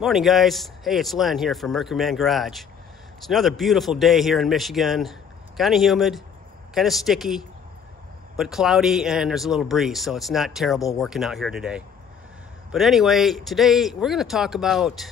Morning, guys. Hey, it's Len here from Mercuryman Garage. It's another beautiful day here in Michigan. Kind of humid, kind of sticky, but cloudy, and there's a little breeze, so it's not terrible working out here today. But anyway, today we're going to talk about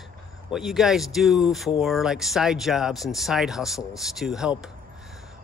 what you guys do for like side jobs and side hustles to help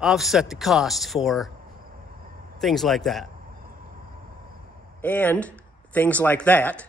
offset the cost for things like that. And things like that.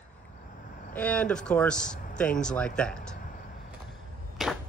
And of course, things like that.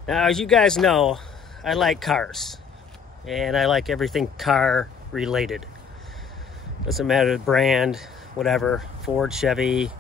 Now, as you guys know, I like cars and I like everything car related. Doesn't matter the brand, whatever Ford, Chevy,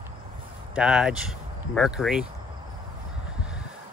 Dodge, Mercury.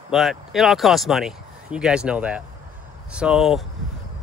But it all costs money. You guys know that. So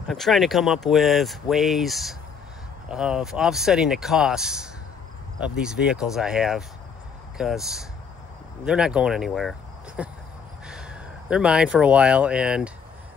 I'm trying to come up with ways of offsetting the costs of these vehicles I have because they're not going anywhere. they're mine for a while and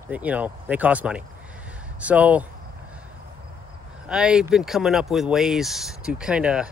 you know they cost money. So i've been coming up with ways to kind of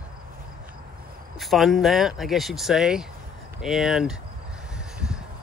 fund that i guess you'd say. And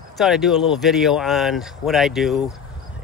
i thought i'd do a little video on what i do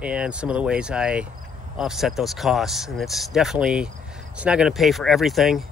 and some of the ways i offset those costs. And it's definitely it's not going to pay for everything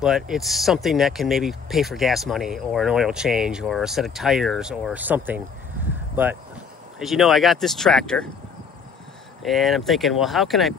but it's something that can maybe pay for gas money or an oil change or a set of tires or something. But as you know, I got this tractor and I'm thinking, well, how can I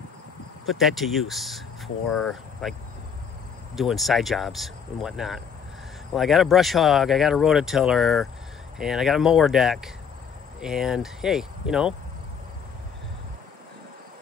put that to use for like doing side jobs and whatnot? Well, I got a brush hog, I got a rototiller, and I got a mower deck. And hey, you know,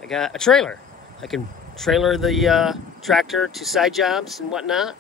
I got a trailer. I can trailer the uh, tractor to side jobs and whatnot.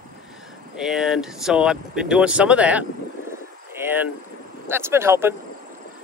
And so I've been doing some of that, and that's been helping.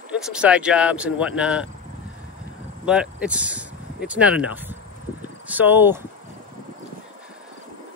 Doing some side jobs and whatnot, but it's it's not enough. So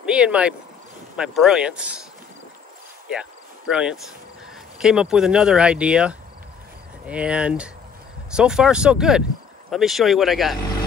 me and my my brilliance, yeah, brilliance, came up with another idea, and so far so good. Let me show you what I got.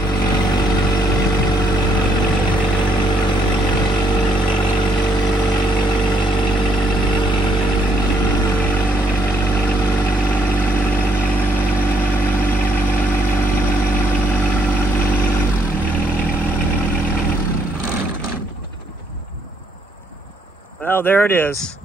Well, there it is.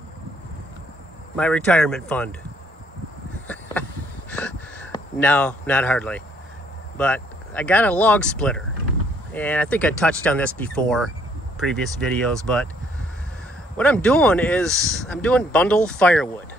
My retirement fund. no, not hardly. But I got a log splitter. And I think I touched on this before, previous videos, but what I'm doing is I'm doing bundle firewood.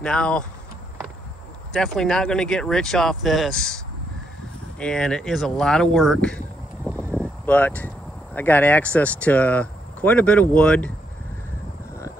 Now, definitely not going to get rich off this. And it is a lot of work, but I got access to quite a bit of wood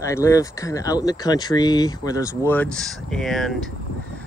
I live kind of out in the country where there's woods and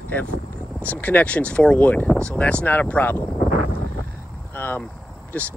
have some connections for wood, so that's not a problem. Um, just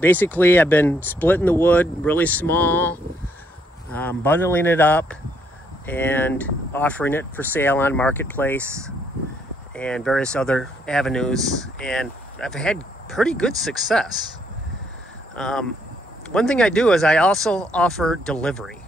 basically, I've been splitting the wood really small, um, bundling it up, and offering it for sale on Marketplace and various other avenues, and I've had pretty good success. Um, one thing I do is I also offer delivery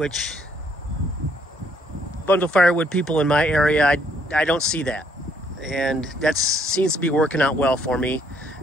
which bundle firewood people in my area, I, I don't see that. And that seems to be working out well for me.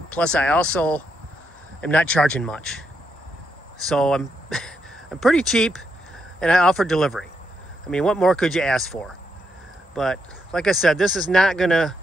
Plus, I also am not charging much. So I'm, I'm pretty cheap and I offer delivery. I mean, what more could you ask for? But like I said, this is not going to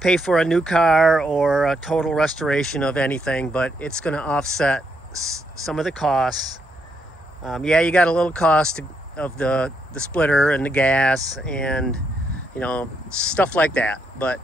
pay for a new car or a total restoration of anything, but it's going to offset some of the costs um, yeah, you got a little cost of the, the splitter and the gas and, you know, stuff like that. But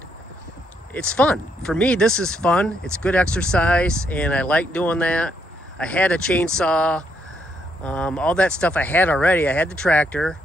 it's fun. For me, this is fun. It's good exercise, and I like doing that. I had a chainsaw, um, all that stuff I had already. I had the tractor.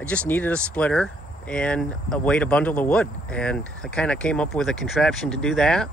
I just needed a splitter and a way to bundle the wood. And I kind of came up with a contraption to do that.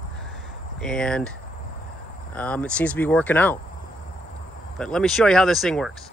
And um, it seems to be working out. But let me show you how this thing works.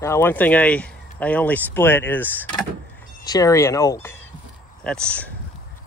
Now, one thing I, I only split is cherry and oak. That's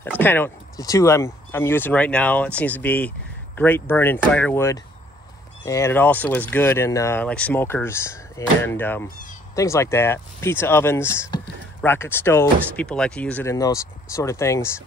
that's kind of the two I'm I'm using right now. It seems to be great burning firewood, and it also is good in uh, like smokers and um, things like that. Pizza ovens, rocket stoves. People like to use it in those sort of things.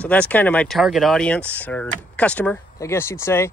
So that's kind of my target audience or customer, I guess you'd say,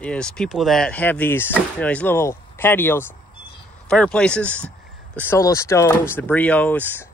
is people that have these, you know, these little patios, fireplaces, the solo stoves, the Breeos,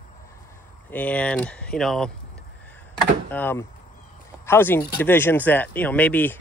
and you know, um, housing divisions that you know maybe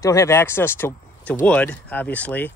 don't have access to to wood, obviously,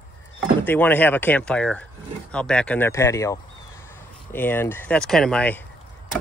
but they want to have a campfire out back on their patio, and that's kind of my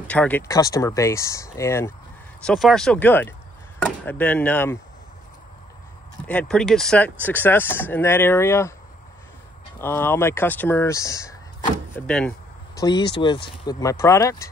target customer base. And so far, so good. I've been um, had pretty good success in that area. Uh, all my customers have been pleased with with my product.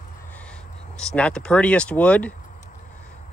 It's not the prettiest wood.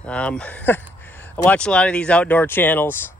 Um, I watch a lot of these outdoor channels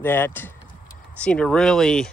that seem to really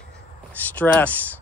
stress,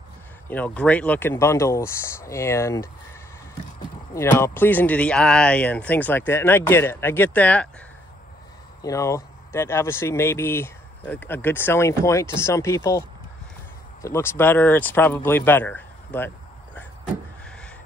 you know, great looking bundles and, you know, pleasing to the eye and things like that. And I get it. I get that. You know, that obviously may be a, a good selling point to some people. If it looks better, it's probably better. But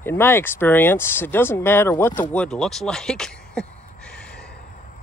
in my experience, it doesn't matter what the wood looks like.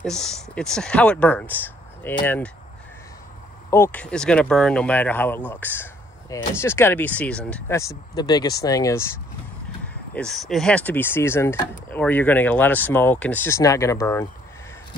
it's, it's how it burns. And oak is going to burn no matter how it looks. And it's just got to be seasoned. That's the biggest thing is is it has to be seasoned or you're going to get a lot of smoke and it's just not going to burn.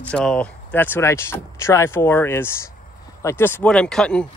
So that's what I try for is like this wood I'm cutting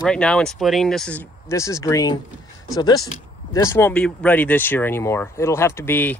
right now and splitting. This is this is green. So this this won't be ready this year anymore. It'll have to be,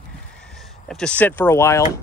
have to sit for a while.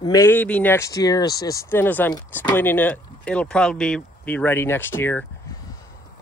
Maybe next year, as, as thin as I'm splitting it, it'll probably be, be ready next year.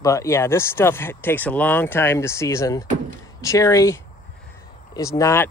But yeah, this stuff takes a long time to season. Cherry is not,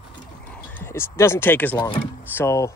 it doesn't take as long. So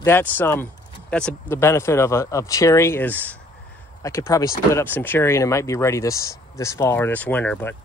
that's um that's a, the benefit of a of cherry is I could probably split up some cherry and it might be ready this this fall or this winter, but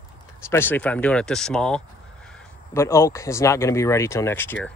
especially if I'm doing it this small. But oak is not going to be ready till next year.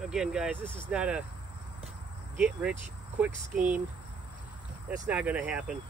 Again, guys, this is not a get rich quick scheme. That's not going to happen.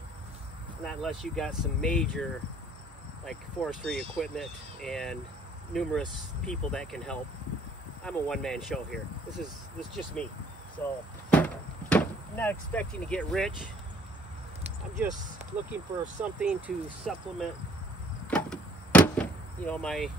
Not unless you got some major like forestry equipment and numerous people that can help. I'm a one-man show here. This is this is just me. So I'm not expecting to get rich. I'm just looking for something to supplement you know my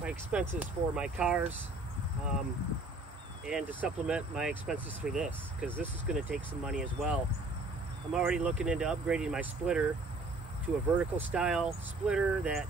my expenses for my cars um, and to supplement my expenses for this because this is going to take some money as well. I'm already looking into upgrading my splitter to a vertical style splitter that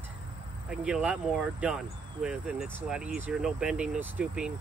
I can get a lot more done with and it's a lot easier. No bending no stooping.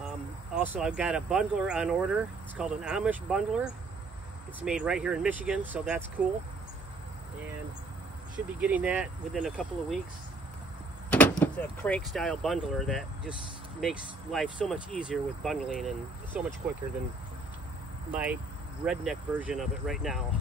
Um, also I've got a bundler on order. It's called an Amish bundler. It's made right here in Michigan so that's cool. And should be getting that within a couple of weeks. It's a crank style bundler that just makes life so much easier with bundling and so much quicker than my redneck version of it right now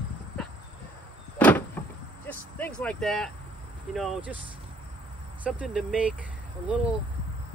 just things like that you know, just something to make a little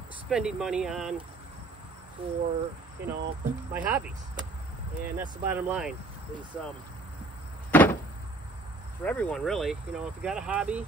spending money on for, you know, my hobbies. And that's the bottom line is um, for everyone really, you know, if you got a hobby,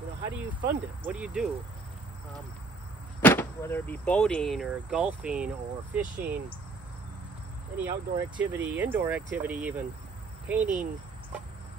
you know, how do you fund it? What do you do? Um, whether it be boating or golfing or fishing, any outdoor activity, indoor activity even, painting,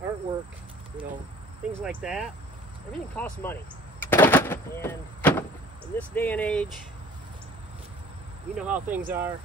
artwork, you know, things like that. Everything costs money. And in this day and age, you know how things are.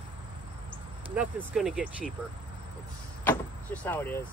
Nothing's going to get cheaper. It's, just how it is.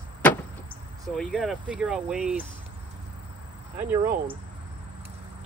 So you got to figure out ways on your own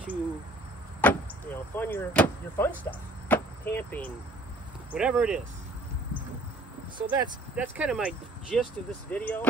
to, you know, fund your, your fun stuff. Camping, whatever it is. So that's that's kind of my gist of this video.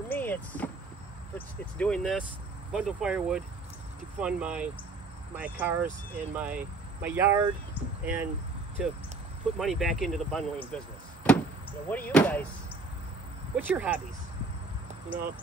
For me, it's it's, it's doing this, bundle firewood, to fund my my cars and my my yard and to put money back into the bundling business. Now, what do you guys? What's your hobbies? You know,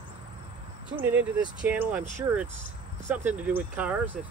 tuning into this channel, I'm sure it's something to do with cars. If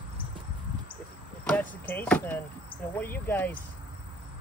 if, if that's the case, then you know, what are you guys?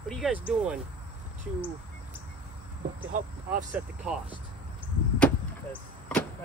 What are you guys doing to to help offset the cost?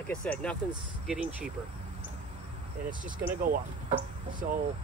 Like I said, nothing's getting cheaper, and it's just going to go up. So,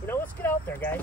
you know, let's get out there, guys.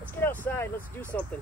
Let's get outside. Let's do something.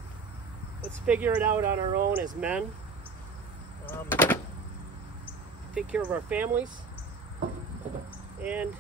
Let's figure it out on our own as men. Um, take care of our families. And,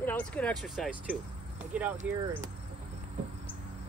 you know, it's good exercise too. I get out here and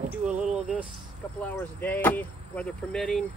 I do a little of this a couple hours a day, weather permitting.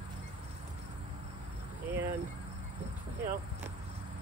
And, you know,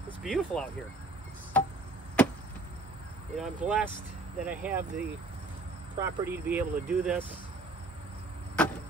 it's beautiful out here. You know, I'm blessed that I have the property to be able to do this.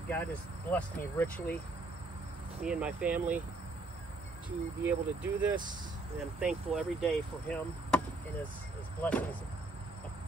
God has blessed me richly, me and my family, to be able to do this. And I'm thankful every day for Him and His, his blessings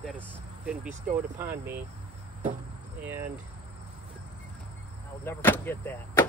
that has been bestowed upon me. And I'll never forget that.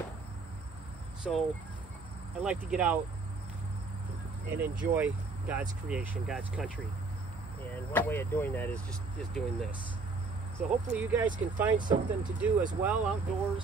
So I like to get out and enjoy God's creation, God's country. And one way of doing that is just is doing this. So hopefully you guys can find something to do as well outdoors.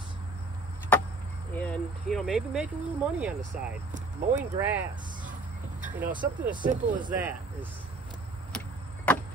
And you know, maybe make a little money on the side. Mowing grass. You know, something as simple as that is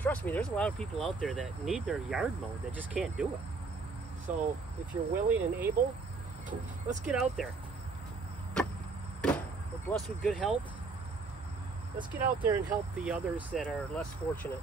trust me, there's a lot of people out there that need their yard mowed that just can't do it. So if you're willing and able, let's get out there. Blessed with good health. Let's get out there and help the others that are less fortunate.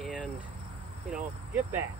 And, you know, give back.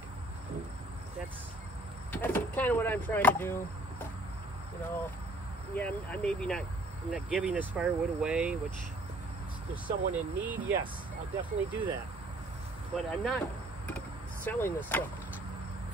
That's that's kind of what I'm trying to do. You know, yeah, I'm, I maybe not I'm not giving this firewood away, which there's someone in need, yes, I'll definitely do that. But I'm not selling this stuff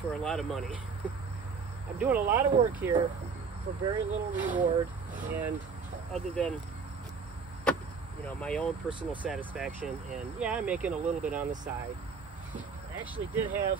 for a lot of money. I'm doing a lot of work here for very little reward and other than you know my own personal satisfaction and yeah I'm making a little bit on the side. I actually did have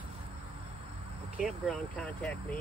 a campground contact me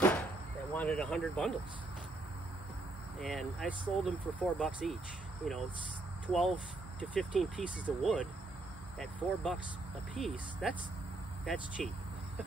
that wanted a hundred bundles and I sold them for four bucks each. You know, it's 12 to 15 pieces of wood at four bucks a piece. That's that's cheap,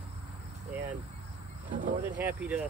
and I'm more than happy to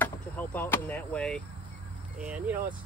to help out in that way. And you know, it's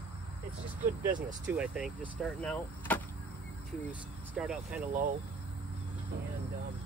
it's just good business too. I think just starting out to start out kind of low, and um,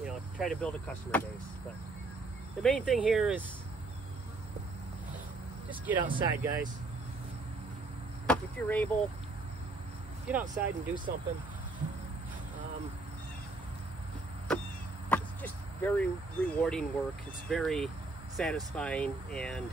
you know, try to build a customer base. But the main thing here is just get outside, guys. If you're able, get outside and do something. Um, it's just very rewarding work. It's very satisfying, and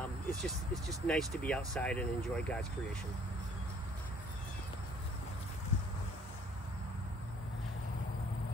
um, it's just it's just nice to be outside and enjoy God's creation.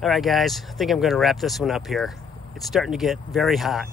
All right, guys, I think I'm going to wrap this one up here. It's starting to get very hot.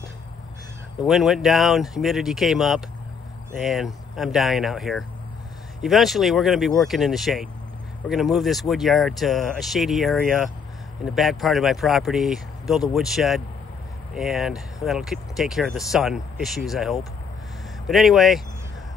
The wind went down, humidity came up, and I'm dying out here. Eventually, we're going to be working in the shade. We're going to move this wood yard to a shady area in the back part of my property, build a woodshed, and that'll take care of the sun issues, I hope. But anyway,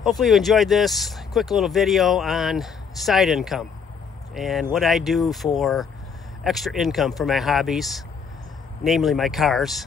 hopefully you enjoyed this quick little video on side income and what I do for extra income for my hobbies, namely my cars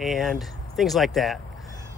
and things like that.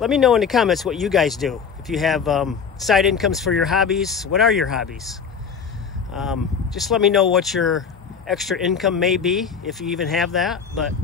Let me know in the comments what you guys do. If you have um, side incomes for your hobbies, what are your hobbies? Um, just let me know what your extra income may be, if you even have that. But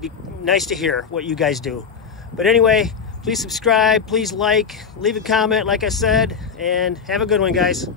be nice to hear what you guys do. But anyway, please subscribe, please like, leave a comment, like I said, and have a good one, guys.